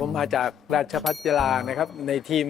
ผมมาจากราชพัฒยาลานะครับ ในทีม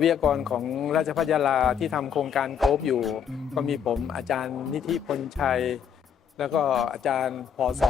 วิทยากรของราชพัฒยาลาที่ทำโครงการโคบอยู่ ก็มีผมอาจารย์นิธิพลชัย แล้วก็อาจารย์พศ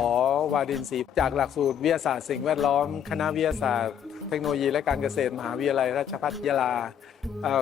วาดินศรีจากหลักสูตรวิทยาศาสตร์สิ่งแวดล้อม คณะวิทยาศาสตร์ เทคโนโลยีและการเกษตรมหาวิทยาลัยราชภัฏยาลา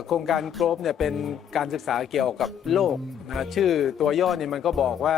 โครงการโกลบเนี่ยเป็นการศึกษาเกี่ยวกับโลกนะชื่อตัวย่อเนี่ยมันก็บอกว่า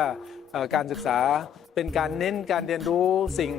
การศึกษา เป็นการเน้นการเรียนรู้สิ่ง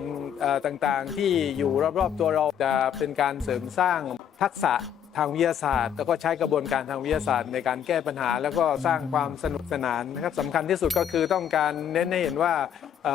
ต่างๆ ที่อยู่รอบๆตัวเราจะเป็นการเสริมสร้างทักษะทางวิทยาศาสตร์ แล้วก็ใช้กระบวนการทางวิทยาศาสตร์ในการแก้ปัญหา แล้วก็สร้างความสนุกสนานนะครับสำคัญที่สุดก็คือต้องการเน้นให้เห็นว่า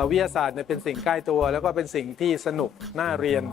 วิทยาศาสตร์เป็นสิ่งใกล้ตัว แล้วก็เป็นสิ่งที่สนุกน่าเรียน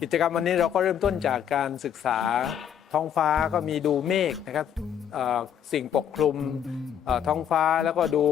กิจกรรมวันนี้เราก็เริ่มต้นจากการศึกษาท้องฟ้าก็มีดูเมฆนะครับ สิ่งปกคลุมเอ่อท้องฟ้าแล้วก็ดู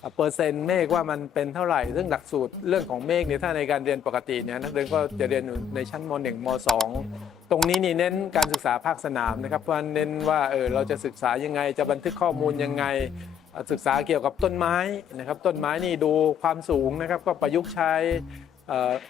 เอ่อเปอร์เซ็นต์เมฆว่ามันเป็นเท่าไหร่ ซึ่งหลักสูตรเรื่องของเมฆเนี่ยถ้าในการเรียนปกติเนี่ยนักเรียนก็จะเรียนอยู่ในชั้นม .1 ม .2 ตรงนี้นี่เน้นการศึกษาภาคสนามนะครับเพราะฉะนั้นเน้นว่าเออเราจะศึกษายังไงจะบันทึกข้อมูลยังไงเอ่อศึกษาเกี่ยวกับต้นไม้นะครับต้นไม้นี่ดูความสูงนะครับก็ประยุกต์ใช้เอ่อ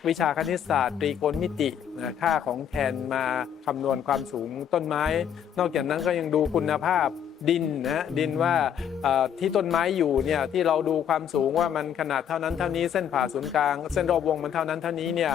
วิชาคณิตศาสตร์ตรีโกณมิติค่าของแทนมาคำนวณความสูงต้นไม้ นอกจากนั้นก็ยังดูคุณภาพดินนะดินว่าที่ต้นไม้อยู่เนี่ยที่เราดูความสูงว่ามันขนาดเท่านั้นเท่านี้เส้นผ่าศูนย์กลาง เส้นรอบวงมันเท่านั้นเท่านี้เนี่ย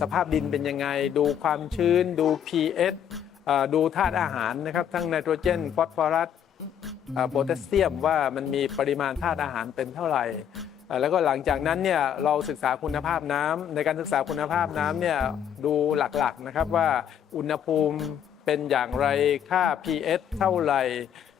สภาพดินเป็นยังไง ดูความชื้น ดู pH เอ่อดูธาตุอาหารนะครับทั้งไนโตรเจนฟอสฟอรัสโพแทสเซียมว่ามันมีปริมาณธาตุอาหารเป็นเท่าไหร่ แล้วก็หลังจากนั้นเนี่ยเราศึกษาคุณภาพน้ำในการศึกษาคุณภาพน้ำเนี่ยดูหลักๆนะครับว่าอุณหภูมิเป็นอย่างไรค่า pH เท่าไหร่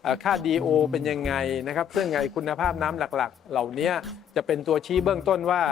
เอ่อค่า DO เป็นยังไงนะครับซึ่งไอ้คุณภาพน้ำหลักๆ เหล่านี้จะเป็นตัวชี้เบื้องต้นว่า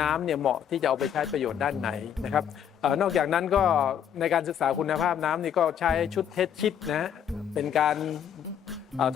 น้ำเนี่ยเหมาะที่จะเอาไปใช้ประโยชน์ด้านไหนนะครับนอกจากนั้นก็ในการศึกษาคุณภาพน้ำนี่ก็ใช้ชุดเทสชิดนะเป็นการ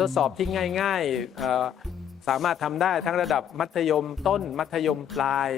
ทดสอบที่ง่ายๆ สามารถทำได้ทั้งระดับมัธยมต้นมัธยมปลาย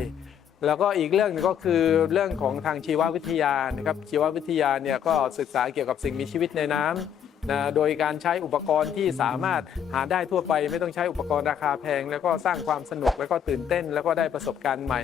แล้วก็อีกเรื่องนึงก็คือเรื่องของทางชีววิทยานะครับชีววิทยาเนี่ยก็ศึกษาเกี่ยวกับสิ่งมีชีวิตในน้ำนะโดยการใช้อุปกรณ์ที่สามารถหาได้ทั่วไป ไม่ต้องใช้อุปกรณ์ราคาแพง แล้วก็สร้างความสนุกแล้วก็ตื่นเต้น แล้วก็ได้ประสบการณ์ใหม่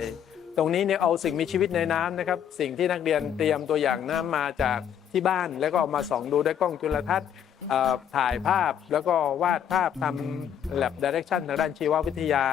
ตรงนี้เนี่ยเอาสิ่งมีชีวิตในน้ำนะครับสิ่งที่นักเรียนเตรียมตัวอย่างน้ำมาจากที่บ้าน แล้วก็เอามาส่องดูด้วยกล้องจุลทรรศน์ เอ่อถ่ายภาพแล้วก็วาดภาพทำ lab direction ทางด้านชีววิทยา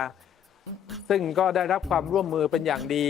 ซึ่งก็ได้รับความร่วมมือเป็นอย่างดี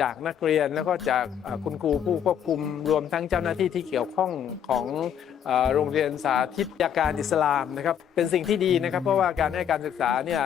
จากนักเรียนแล้วก็จากเอ่อคุณครูผู้ควบคุมรวมทั้งเจ้าหน้าที่ที่เกี่ยวข้องของเอ่อโรงเรียนสาธิตยาการอิสลามนะครับเป็นสิ่งที่ดีนะครับ เพราะว่าการให้การศึกษาเนี่ย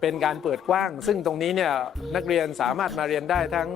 เป็นการเปิดกว้าง ซึ่งตรงนี้เนี่ยนักเรียนสามารถมาเรียนได้ทั้ง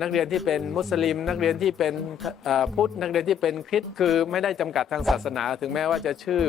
นักเรียนที่เป็นมุสลิม นักเรียนที่เป็นพุทธนักเรียนที่เป็นคริสต์คือไม่ได้จำกัดทางศาสนา ถึงแม้ว่าจะชื่อ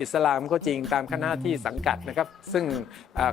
อิสลามก็จริงตามคณะที่สังกัดนะครับ ซึ่ง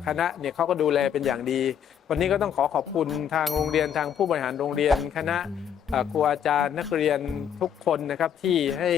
คณะเนี่ยเขาก็ดูแลเป็นอย่างดี วันนี้ก็ต้องขอขอบคุณทางโรงเรียนทางผู้บริหารโรงเรียน คณะครูอาจารย์นักเรียนทุกคนนะครับที่ให้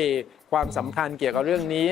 ความสำคัญเกี่ยวกับเรื่องนี้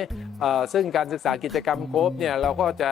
ซึ่งการศึกษากิจกรรมโคบเนี่ยเราก็จะ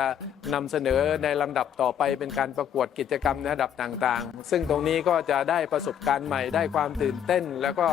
นำเสนอในลำดับต่อไปเป็นการประกวดกิจกรรมในระดับต่างๆ ซึ่งตรงนี้ก็จะได้ประสบการณ์ใหม่ได้ความตื่นเต้น แล้วก็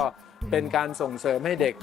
เป็นการส่งเสริมให้เด็ก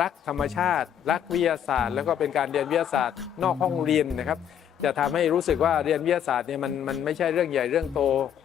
รักธรรมชาติ รักวิทยาศาสตร์ แล้วก็เป็นการเรียนวิทยาศาสตร์ นอกห้องเรียนนะครับ จะทำให้รู้สึกว่าเรียนวิทยาศาสตร์เนี่ยมันมันไม่ใช่เรื่องใหญ่เรื่องโต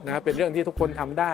นะครับเป็นเรื่องที่ทุกคนทำได้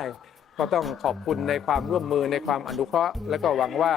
ก็ต้องขอบคุณในความร่วมมือในความอนุเคราะห์ และก็หวังว่า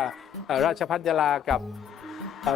ราชพัฒยาลากับ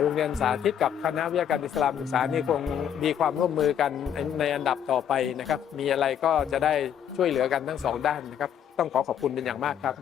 โรงเรียนสาธิตกับคณะวิทยาการอิสลามศึกษานี่คงมีความร่วมมือกันในอันดับต่อไปนะครับ มีอะไรก็จะได้ช่วยเหลือกันทั้งสองด้านนะครับ ต้องขอขอบคุณเป็นอย่างมากครับ